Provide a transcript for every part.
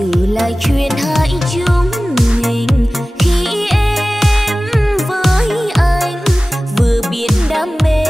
trừ lại chuyện hai chúng mình. Khi em với anh, vừa biến đam mê,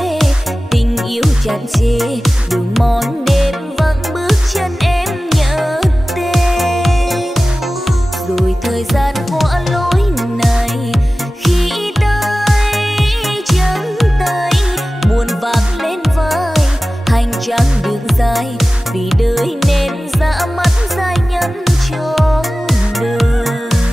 tình yêu chặt chẽ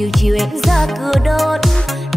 chiều chiều em ra cửa đón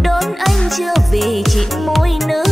đón anh chưa về chỉ môi nơi.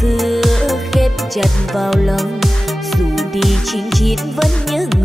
xưa khép chặt vào lòng. Dù đi chinh chiến vẫn nhớ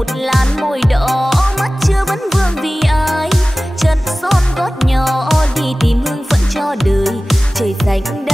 một làn môi đỏ mắt chưa vẫn vương vì ai. Chân son gót nhỏ đi tìm hương phấn cho đời. Trời xanh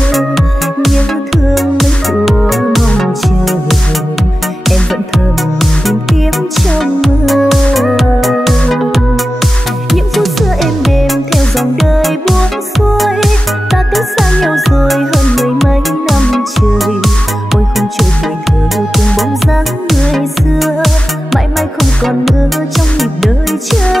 秋。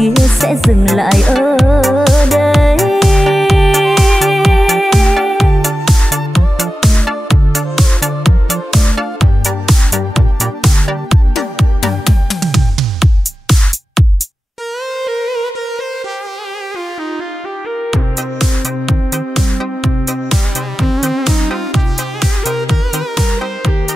kia sẽ dừng lại ở đây.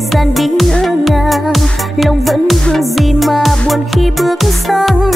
gian đi ngỡ ngàng, lòng vẫn vương gì mà buồn khi bước sang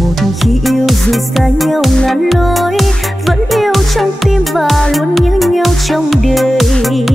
một khi yêu dù xa nhau ngàn lối, vẫn yêu trong tim và luôn nhớ nhau trong đời.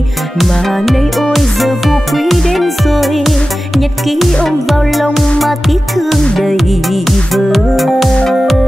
Mà nay ôi, giờ vô quý đến rồi, nhật ký ôm vào lòng mà tiếc thương đầy vơi.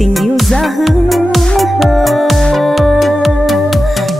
tình yêu ra hứng hờ.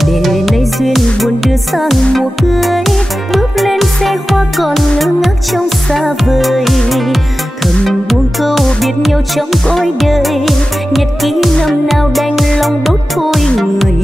Để nay duyên buồn đưa sang mùa cưới, bước lên xe hoa còn ngơ ngác trong xa vời. Thầm buông câu biệt nhau trong cõi đời, nhật ký năm nào đành lòng đốt thôi người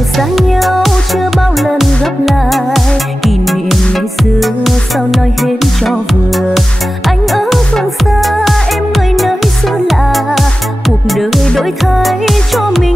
ngày xa nhau chưa bao lần gặp lại. Kỷ niệm ngày xưa sao nói hết cho vừa. Anh ở phương xa, em người nơi xưa lạ. Cuộc đời đổi thay cho mình.